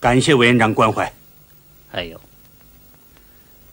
感谢委员长关怀。还有，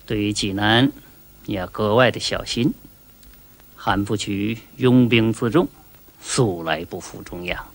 对于济南，你要格外的小心。韩复榘拥兵自重，素来不服中央。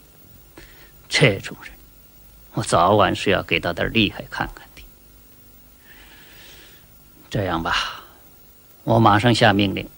这种人，我早晚是要给他点厉害看看的。这样吧，我马上下命令，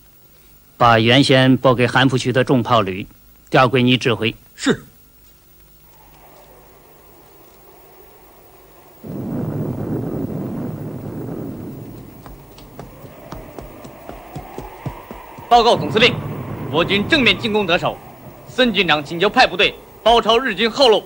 把原先拨给韩复渠的重炮旅调归你指挥。是。报告总司令，我军正面进攻得手，孙军长请求派部队包抄日军后路。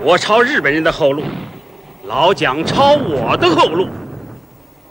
我抄日本人的后路，老蒋抄我的后路，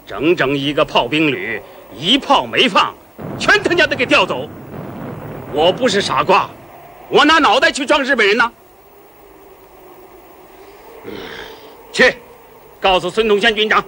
整整一个炮兵旅，一炮没放，全他娘的给调走。我不是傻瓜，我拿脑袋去撞日本人呢。告诉孙东宪军长，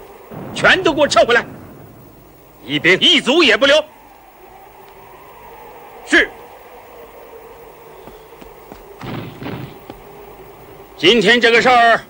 全都给我撤回来，一兵一卒也不留。是。今天这个事儿，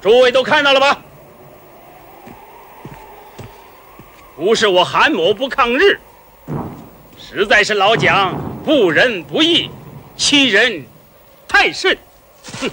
诸位都看到了吧？不是我韩某不抗日，实在是老蒋不仁不义，欺人太甚。哼。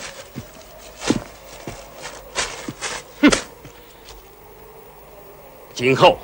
今后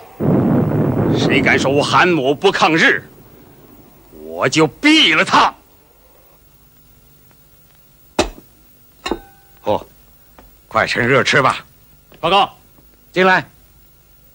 谁敢说我韩某不抗日，我就毙了他！哦，快趁热吃吧。报告，进来。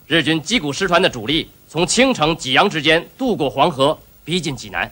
日军矶谷师团的主力从青城、济阳之间渡过黄河，逼近济南。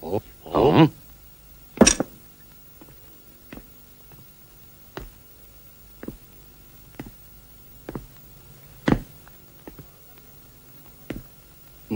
哦哦。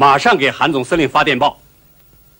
马上给韩总司令发电报，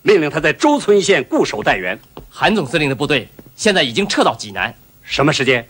命令他在周村县固守待援。韩总司令的部队现在已经撤到济南。什么时间？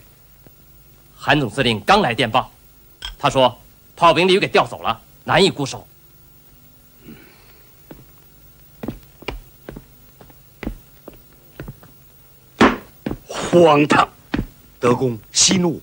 韩总司令刚来电报，他说炮兵旅给调走了，难以固守。荒唐！德公息怒。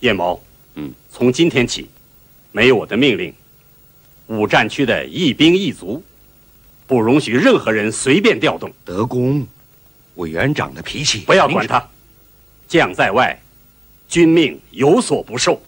叶某，嗯，从今天起，没有我的命令。五战区的一兵一卒，不容许任何人随便调动。德公，委员长的脾气不要管他。将在外，军命有所不受。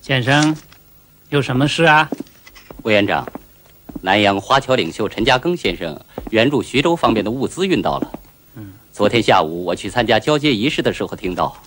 先生，有什么事啊？委员长，南阳华侨领袖陈嘉庚先生援助徐州方面的物资运到了。嗯，昨天下午我去参加交接仪式的时候听到。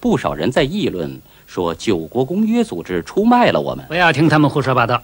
不少人在议论，说九国公约组织出卖了我们。不要听他们胡说八道。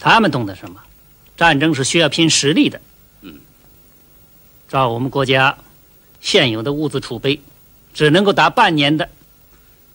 他们懂得什么？战争是需要拼实力的。嗯。照我们国家现有的物资储备，只能够打半年的，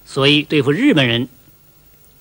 所以对付日本人，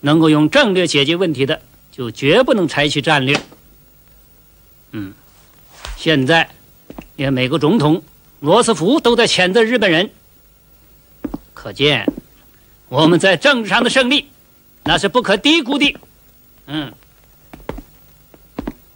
能够用战略解决问题的，就绝不能采取战略。嗯。现在，连美国总统罗斯福都在谴责日本人。可见，我们在政治上的胜利，那是不可低估的。嗯，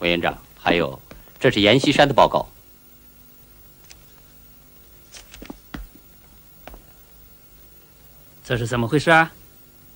委员长，还有，这是阎锡山的报告。这是怎么回事啊？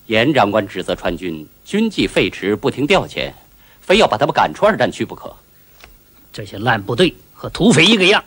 严长官指责川军军纪废弛，不听调遣，非要把他们赶出二战区不可。这些烂部队和土匪一个样。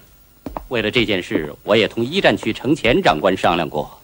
为了这件事，我也同一战区程潜长官商量过。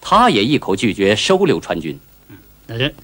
他也一口拒绝收留川军。嗯，那这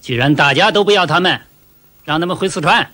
既然大家都不要他们，让他们回四川，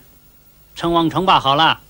称王称霸好了。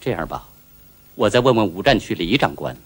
这样吧，我再问问五战区李长官，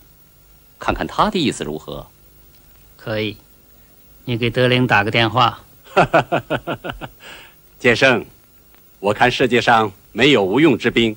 看看他的意思如何。可以，你给德龄打个电话。剑圣，我看世界上没有无用之兵，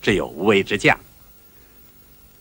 只有无为之将。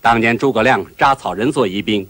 当年诸葛亮扎草人做疑兵，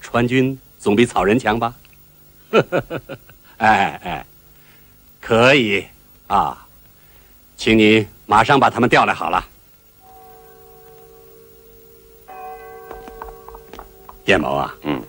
川军总比草人强吧？哎哎，可以啊，请你马上把他们调来好了。叶某啊，嗯，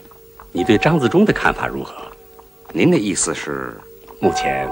你对张自忠的看法如何？您的意思是，目前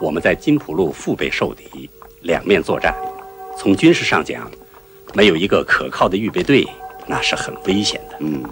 我们在金浦路腹背受敌，两面作战，从军事上讲，没有一个可靠的预备队，那是很危险的。嗯，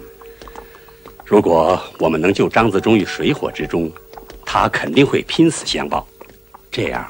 如果我们能救张自忠于水火之中，他肯定会拼死相报。这样，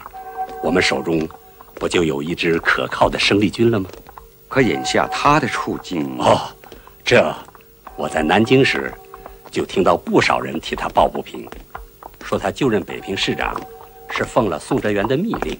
我们手中不就有一支可靠的生力军了吗？可眼下他的处境……哦，这我在南京时。就听到不少人替他抱不平，说他就任北平市长是奉了宋哲元的密令。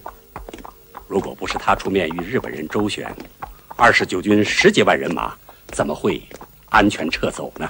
如果不是他出面与日本人周旋，二十九军十几万人马怎么会安全撤走呢？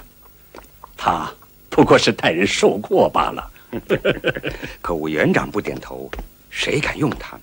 他不过是代人受过罢了。可委员长不点头，谁敢用他呢？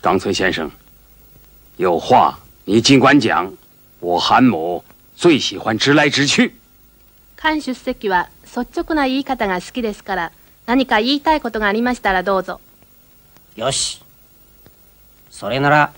冈村先生，有话你尽管讲。我韩某最喜欢直来直去。菅主席は率直な言い方が好きですから、何か言いたいことがありましたらどうぞ。よし。それなら、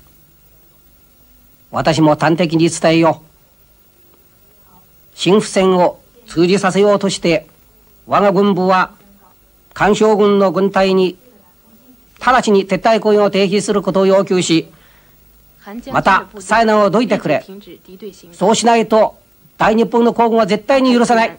私も端的に伝えよう。新府戦を通じさせようとして、我が軍部は、菅将軍の軍隊に直ちに撤退行為を停止することを要求し、また、災難をどいてくれ。そうしないと、大日本の皇軍は絶対に許さない。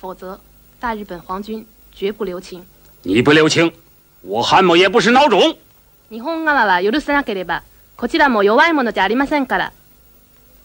否则，大日本皇军绝不留情。你不留情，我韩某也不是孬种。日本側は許さなければ、こちらも弱いものじゃありませんから。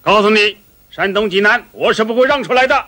告诉你，山东济南，我是不会让出来的。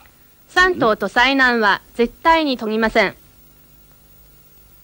山東と災難は絶対に遂ぎません。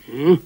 うん。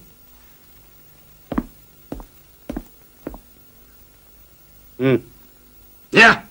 うん。いや。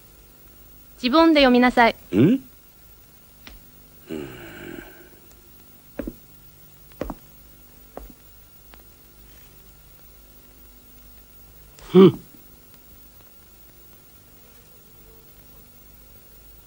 自分で読みなさい。うん？うん。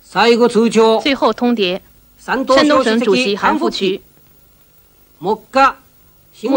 最後通帳。最後通牒。山東省主席韓复渠。目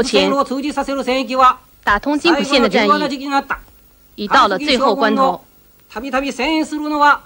前打通金浦线的战役。已到了最后关头，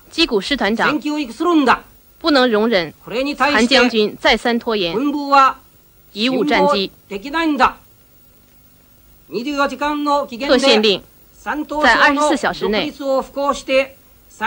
击鼓师团长。不能容忍韩将军再三拖延，贻误战机。特限令，在二十四小时内。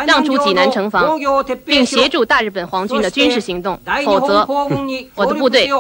让出济南城防，并协助大日本皇军的军事行动，否则我的部队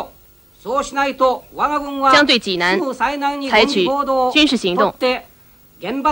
将对济南采取军事行动。严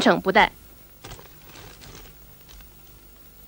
惩不贷。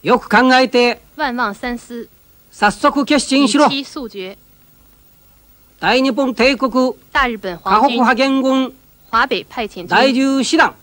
よく考えて、万望三思。早速決心しろ。速決。大日本帝国、大日本皇軍、派遣軍、华北派遣第十師団、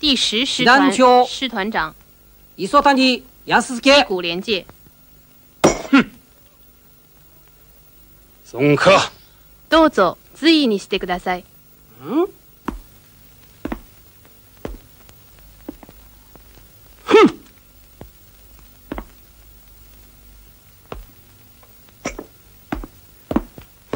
第十師団長、師團長、磯谷康介。介。どうぞ随意にしてください。ん？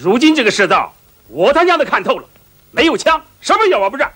如今这个世道，我他娘的看透了，没有枪，什么妖啊不是？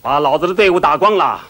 把老子的队伍打光了，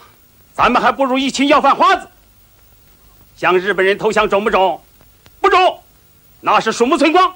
咱们还不如一群要饭花子。向日本人投降中不中？不中，那是鼠目寸光。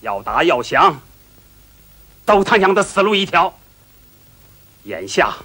要打要降，都他娘的死路一条。眼下，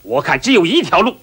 我看只有一条路：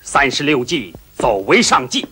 三十六计，走为上计。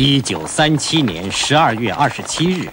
一九三七年十二月二十七日，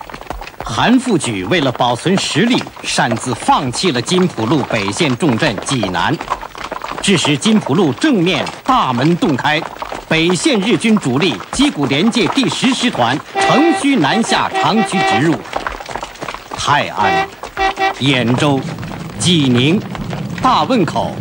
韩复榘为了保存实力，擅自放弃了金浦路北线重镇济南，致使金浦路正面大门洞开，北线日军主力矶谷联界第十师团乘虚南下，长驱直入，泰安、兖州、济宁、大汶口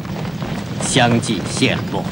相继陷落。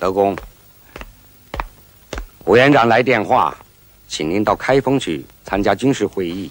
德公，委员长来电话，请您到开封去参加军事会议，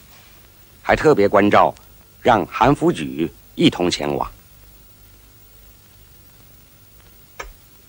还特别关照，让韩福举一同前往。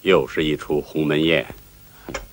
又是一出鸿门宴。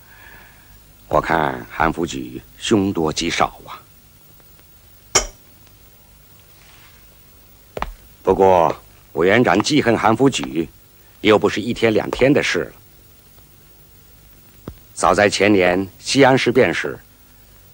我看韩福举凶多吉少啊。不过委员长记恨韩福举，又不是一天两天的事了。早在前年西安事变时，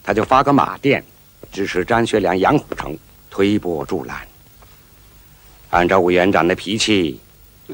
他就发个马电，支持张学良、杨虎城推波助澜。按照委员长的脾气。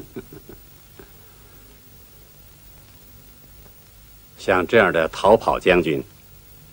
像这样的逃跑将军，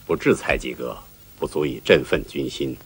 不制裁几个，不足以振奋军心。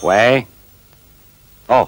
喂，哦，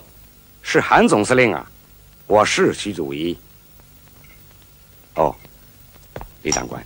是韩总司令啊，我是徐祖一。哦，李长官。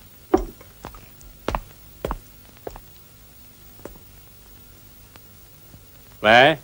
喂，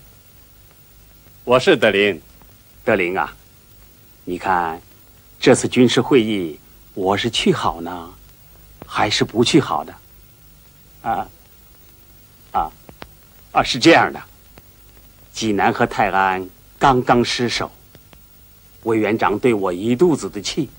我是德林，德林啊，你看。这次军事会议，我是去好呢，还是不去好的？啊，啊，啊，是这样的，济南和泰安刚刚失守，委员长对我一肚子的气，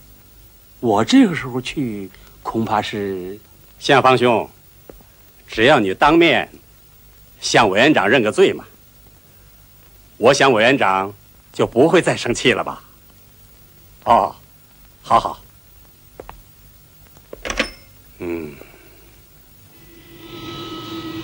我这个时候去，恐怕是向方兄，只要你当面向委员长认个罪嘛，我想委员长就不会再生气了吧？哦。好好，嗯。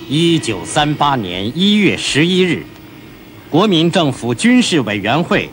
一九三八年一月十一日，国民政府军事委员会